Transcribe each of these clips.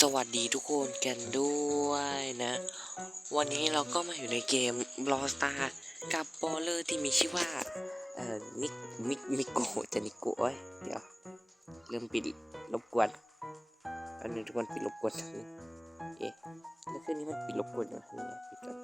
สวัสดีทุกคนกันด้วยนะ วันนี้เราก็มาอยู่ในเกม b l a w Star กับบอลเลอร์ที่มีชื่อว่า เอ่อ นิกมิกมิโกะจะนิโกะเอ้ยเดี๋ยวเริ่มปิดรบกวนอันนี้ทุกคนปิดรบกวนเอ๊ะแล้วเครื่องนี้มันปิดรบกวนอยู่นี่ไงปิดก่อน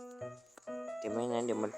เดี๋ยวไม่งั้นเดี๋ยวมัน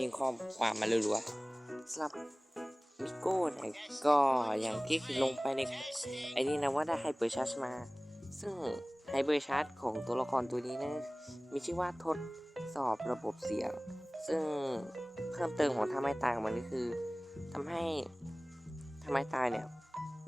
ยิงข้อความมาเรัวๆสำหรับ มิโก้เนี่ยก็อย่างที่ลงไปในไอ้นี่นะว่าได้ไฮเปอร์ชาร์จมา ซึ่งไฮเบอร์ชาร์จของตัวละครตัวนี้นะมีชื่อว่าทดสอบระบบเสียง ซึ่งเพิ่มเติมของท่าไม้ตายของมันก็คือทำให้ท่าไม้ตายเนี่ย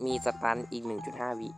มีสตันอีก 1.5 วิ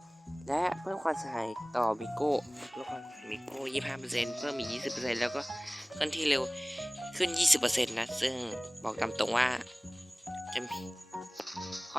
และเพิ่มความเสียหายต่อมิโก้ตัวละครมิโก้25%เพิ่มอีก 20%แล้วก็เคลื่อนที่เร็วขึ้น 20%นะ ซึ่งบอกตามตรงว่าจะมี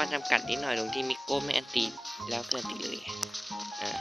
ข้อจำกัดนิดหน่อยตรงที่มิโก้ไม่อันตีแล้วเคลื่อนตีเลยอ่า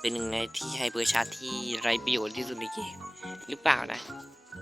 เป็นหนึ่งในที่ไฮเปอร์ชาร์ที่ไร้ประโยชน์ที่สุดในเกมหรือเปล่านะ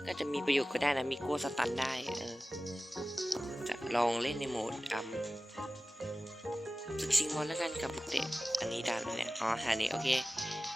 ก็จะมีประโยชน์ก็ได้นะมีโก้สตันได้เออจะลองเล่นในโหมดอัมศึกชิงมอนแล้วกันกับเตะอันนี้ด่านเลยเนี่ยอ๋อหานี้โอเค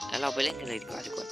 แล้วเราไปเล่นกันเลยดีกว่าทุกคน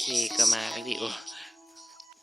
เคก็มาแล้วดิโอ้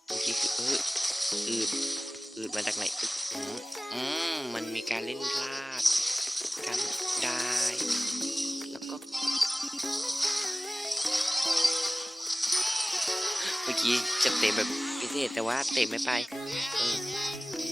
เมื่อกี้คือเอออืดอืดมาจากไหนอืมอืมมันมีการเล่นพลาดกันได้ แล้วก็เมื่อกี้จะเตะแบบพิเศษแต่ว่าเตะไม่ไป เออ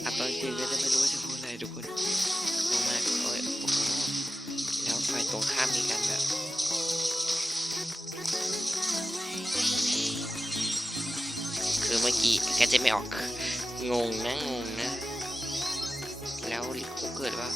อัดตอนคืนก็จะไม่รู้ว่าจะพูดอะไรทุกคนงงมาโอ้ยโอ้โหแล้วฝ่ายตรงข้ามมีกันแบบ คือเมื่อกี้แกจะไม่ออก งงนะงงนะ แล้วลิโคเกิดว่า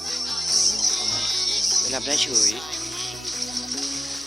รับได้เฉย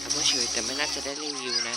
รับได้เฉยแต่ไม่น่าจะได้รีวิวนะ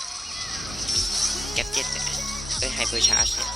แกเจ็ดเนี่ยเอ้ยไฮเปอร์ชาร์จเนี่ย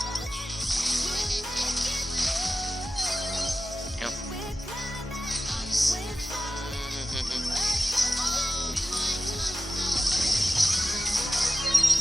เอา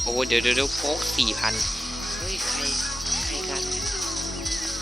โอ้เดี๋ยวเดี๋ยวโฟกสี่พัน ฮ้ย ใคร ใครกัน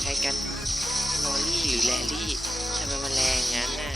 ใครกันลอรี่หรือแลลี่ทำไมมันแรงงั้นน่ะ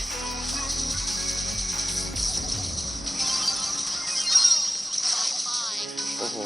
โอ้โห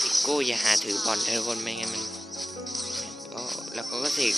พิโก้อย่าหาถือบอลนะทุกคนไม่งั้นมันก็แล้วก็ก็เสก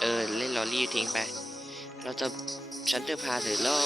เออ เล่นลอรี่ทิ้งไป เราจะฉันจะพาเธอล่อ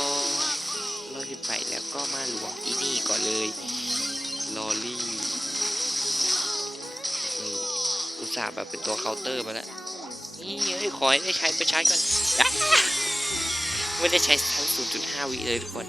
ล่อขึ้นไปแล้วก็มาหลวงอีนี่ก่อนเลย ลอรี่อุตส่าห์แบบเป็นตัวเคาน์เตอร์มาแล้ว นี่เฮ้ยขอให้ได้ใช้ไปใช้ก่อนอไม่ได้ใช้ทั้ง0.5 วิเลยทุกคน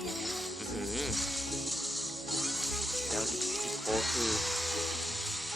แล้วดิโคคือ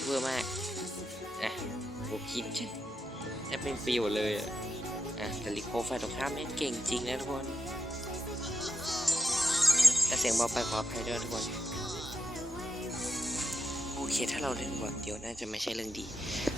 เวอร์มากนะโอคิดจะเป็นประโยชน์เลยอะอะแต่ลิโคไฟตรงข้ามนี่เก่งจริงนะทุกคนแต่เสียงเบาไปขออภัยด้วยทุกคน เคถ้าเราเล่นบอดเดียวน่าจะไม่ใช่เรื่องดี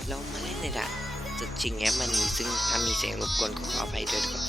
เรามาเล่นในด่านจุดจริงแอปมันมีซึ่งถ้ามีเสียงรบกวนขออภัยด้วยคน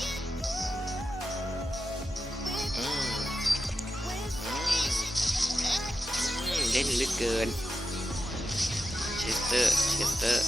อืมอืมอืมเล่นลึกเกินเชสเตอร์เชสเตอร์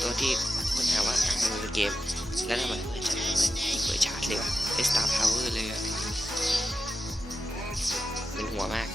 ตัวที่คนถามว่าอะมันเป็นเกม แล้วทำไมเปิดชาร์จเปิดชาร์จเลยวะเอสตาร์พาวเวอร์เลยอะเป็นหัวมาก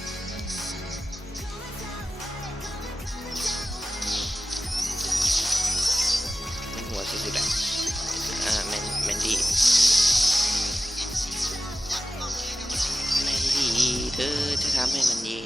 ำให้มันเย่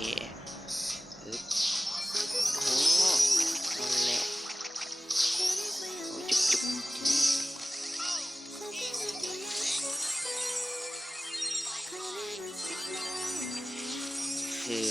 อึ๊บโอ้นั่นแหละโอ้จุ๊บจุ๊บคือ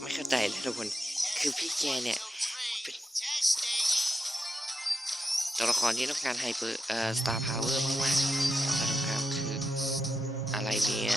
ไม่เข้าใจเลยทุกคน คือพี่แกเนี่ยตัวละครที่ต้องการไฮเปอร์เอ่อสตาร์พาวเวอร์มากๆนะครับคืออะไรเนี่ย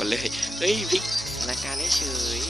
ดนเลย เฮ้ยพลิกสถานการณ์ได้เฉย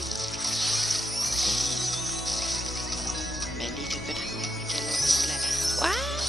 แมนดี้ถึงก็ทำไม่แค่โลกนี้แหละว้าว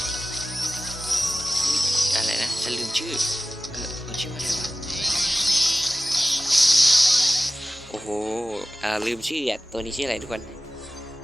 อะไรนะฉันลืมชื่อ เออมันชื่อว่าอะไรวะ โอ้โหอ่าลืมชื่ออะตัวนี้ชื่ออะไรทุกคน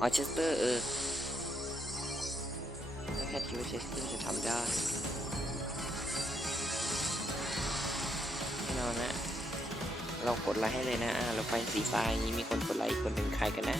ออเชสเตอร์เออไม่คาดคิดว่าเชสเตอร์จะทำได้แน่นอนนะ เรากดไลค์ให้เลยนะอ่าเราไปสีฟ้าอย่างนี้มีคนกดไลค์อีกคนหนึ่งใครกันนะ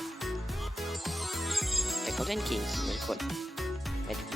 แต่เขาเล่นเก่งเหมือนคนไม่ถึง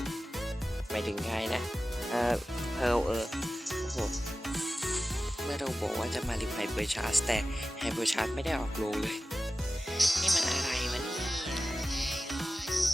ไม่ถึงใครนะ เออเพลเออโอ้โหเมื่อเราบอกว่าจะมารีไฮเปอร์ชาร์จแต่ไฮเปอร์ชาร์จไม่ได้ออกโลเลย นี่มันอะไรวะเนี่ย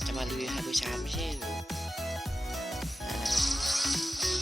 จะมารีวิวไฮเปอร์ชาร์จไม่ใช่หรออ่านะ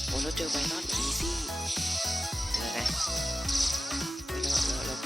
โอ้เราเจอไบรอนอีซี่เจอนะ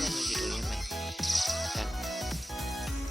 พื่อนมันอยู่ตรงนี้ไหมกัน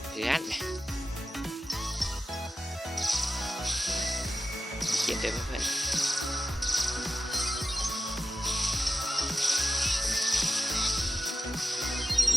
เพื่อนเขียนด้วยไหมเพื่อน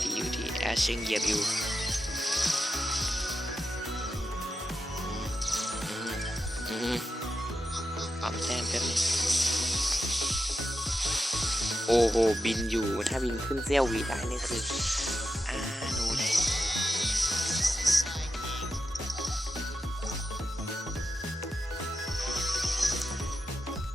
ที่อยู่ที่แอชเชงเหยียบอยู่ โอ้โห บินอยู่ ถ้าบินขึ้นเซี่ยววีได้นี่คืออ่ารู้เลย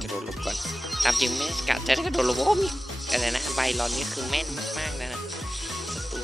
กระโดดลบก่อน ตามจริงไม่กะจะกระโดดลบโอ้มีอะไรนะ ใบรอนนี่คือแม่นมากๆนะนะศัตรู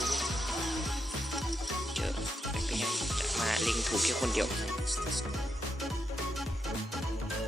เจอแต่ก็ยังจะมาเล็งถูกแค่คนเดียว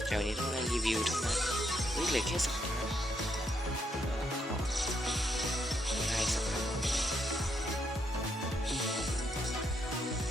แต่วันนี้ต้องได้รีวิวเท่านั้นเฮ้ยเหลือแค่สองนัดไม่ได้สักครั้ง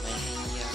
ไม่ให้ยอะ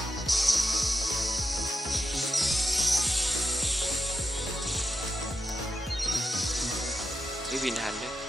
ไม่บินทันด้วย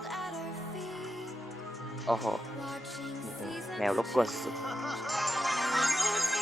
เดี๋ยวโอ้โห แมวรบกวนสุด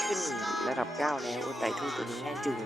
ขึ้นระดับเก้าแล้วโอ้ไต่ทูตตัวนี้ง่ายจึง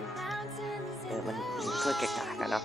เออมันเพื่อแกะกากันเนาะ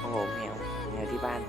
โอ้โหแมวแมวที่บ้าน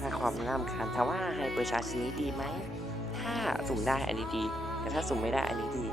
ถ้าความน่ารำคาญถามว่าไฮเปอร์ชาร์จนี้ดีไหม ถ้าสุ่มได้อันนี้ดี แต่ถ้าสุ่มไม่ได้อันนี้ดี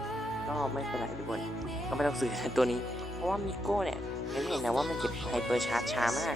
ก็ไม่เป็นไรทุกคน ก็ไม่ต้องซื้อตัวนี้ เพราะว่ามิโก้เนี่ย เห็นเห็นนะว่ามันเก็บไฮเปอร์ชาร์จช้ามาก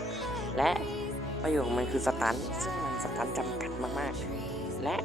และประโยชน์ของมันคือสตันซึ่งมันสตันจำกัดมากๆ และ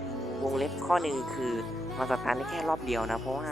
วงเล็บข้อหนึ่งคือมันสตันได้แค่รอบเดียวนะ เพราะว่า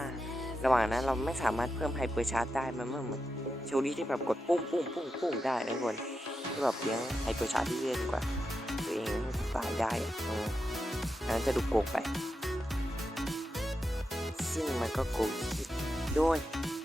ระหว่างนั้นเราไม่สามารถเพิ่มไฮเปอร์ชาร์จได้มันเหมือนโชว์นี้ที่แบบกดปุ้งปุ้งปุ้งปุ้งได้นะทุกคนที่แบบเลี้ยงไฮเปอร์ชาร์จที่เรื่อยดีกว่า ตัวเองตายได้อะเอออันนั้นจะดูโกงไป ซึ่งมันก็โกงอีกโดย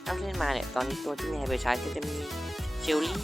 เท่าที่เล่นมาเนี่ย ตอนนี้ตัวที่มีไฮเปอร์ชาร์จก็จะมีเชลลี่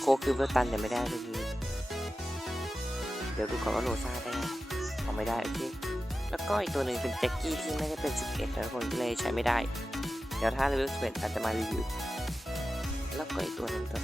โคคือเวอร์ตันแต่ไม่ได้เลยเดี๋ยวดูก่อนว่าโรซ่าได้ไหมเอาไม่ได้โอเคแล้วก็อีกตัวหนึ่งเป็นแจ็คกี้ที่ไม่ได้เป็น 11แล้วคนก็เลยใช้ไม่ได้ เดี๋ยวถ้าเลเวล11อาจจะมารีวิวแล้วก็อีกตัวหนึงตัว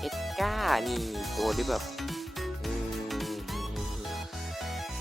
เอ็ดก้านี่ตัวที่แบบ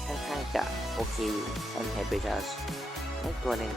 ค่อนข้างจะโอเคอยู่ตอนไฮเปอร์ชาร์จอีกตัวหนึ่ง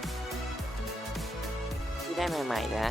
ได้ใหม่ๆนะ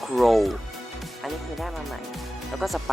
โครอันนี้คือได้มาใหม่ แล้วก็สไป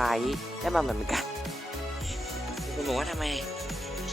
ได้มาเหมือนกันคุณบอกว่าทำไม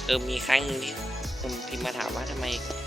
เออมีครั้งหนึ่งที่คนพิมพ์มาถามว่าทำไม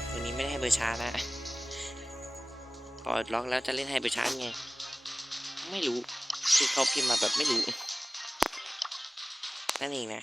ตัวนี้ไม่ได้ให้เบอร์ชาร์จนะพอล็อกแล้วจะเล่นให้เบอร์ชาร์จไง ไม่รู้คือเขาพิมพ์มาแบบไม่รู้ นั่นเองนะ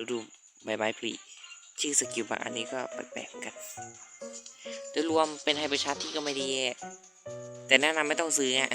ฤดูใบไม้ผลิชื่อสกิลบางอันนี้ก็แปลกๆเหมือนกันโดยรวมเป็นไฮเปอร์ชาร์จที่ก็ไม่ดีแย่ แต่แนะนำไม่ต้องซื้ออะ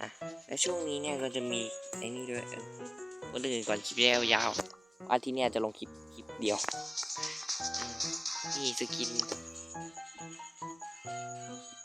อะและช่วงนี้เนี่ยก็จะมีไอ้นี่ด้วยวันอื่นก่อนคลิปยาวๆว่าที่เนี่ยจะลงคลิปคลิปเดียว นี่สกิน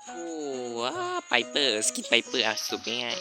โอ้ว้าไปเปอร์สกินไปเปอร์อะสุดง่าย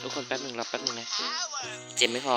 ทุกคนแป๊บหนึ่งรอแป๊บหนึ่งนะ เจ็บไม่พอ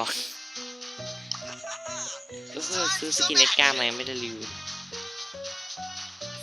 กออซื้อสกินเอ็การ์มาไม่ได้รีวิว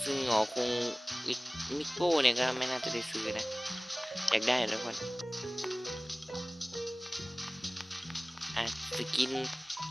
ซึ่งหงอคงมิโก้เนี่ยก็ไม่น่าจะได้ซื้อนะ อยากได้นะทุกคนอะสกิน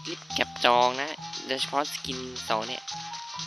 รีบเก็บจองนะ โดยเฉพาะสกินสองเนี่ย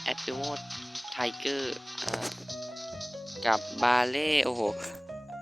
แอดเปโมดไทเกอร์กับบาเล่ โอ้โห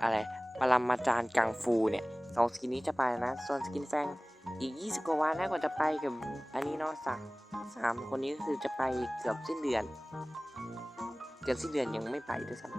อะไรปรมาจารย์กังฟูเนี่ยสองสกินนี้จะไปนะ ส่วนสกินแฟงอีก 20 กว่าวันนะกว่าจะไปกับอันนี้เนาะสักสามคนนี้ก็คือจะไปเกือบสิ้นเดือน เกือบสิ้นเดือนยังไม่ไปด้วยซ้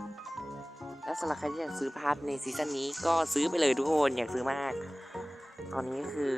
ำและสำหรับใครที่อยากซื้อพาร์ทในซีซั่นนี้ก็ซื้อไปเลยทุกคนอยากซื้อมาก ตอนนี้ก็คือ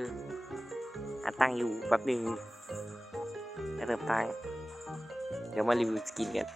อัดตังอยู่แป๊บหนึ่งจะเติมตังเดี๋ยวมารีวิวสกินกัน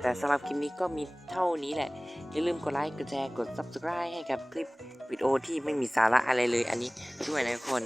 แต่สำหรับคลิปนี้ก็มีเท่านี้แหละ อย่าลืมกดไลค์ กดแชร์ กด subscribe ให้กับคลิปวิดีโอที่ไม่มีสาระอะไรเลยอันนี้ด้วยนะทุกคน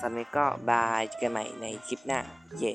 สำหรับนี้ก็บายเจอกันใหม่ในคลิปหน้า เย้